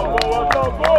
Bravo, well done, go!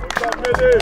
Well done, Millie.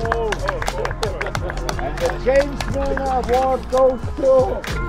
And the James Milner Award goes to...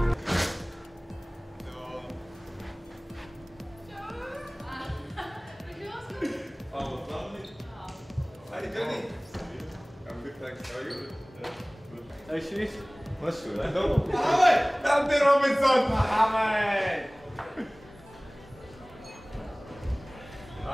Andy Robertson! Mohamed!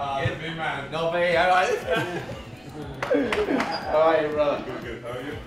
Ah, Get me, man. No way, alright. alright, brother. Good, good. How are you?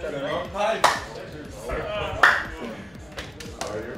Been a long time. How are you?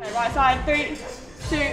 Okay, right side, three, two,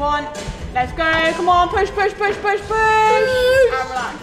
one. Let's go. Come on, push, push, push, push, push. And relax.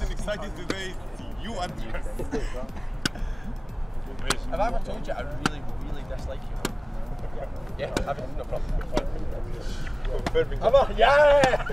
I'm excited today. You and Have I ever told you I really, really dislike you? Yeah, have you? No problem. Confirming. Come on, yeah!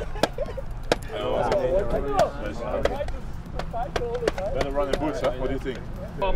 Then a running boots, huh? What do you think? One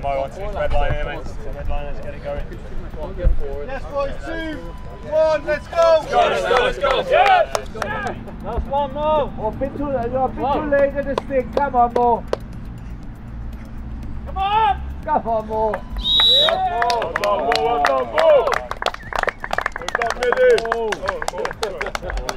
more on to this red line here, mate. Red line, let's get it going. Yes, boys, two, one, let's go! Let's go, let's go. Yeah! That's one more. Oh, a bit too, a bit too late in the stick. Come on, Mo. Well done, Millie.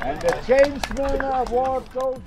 And the James Milner Award goes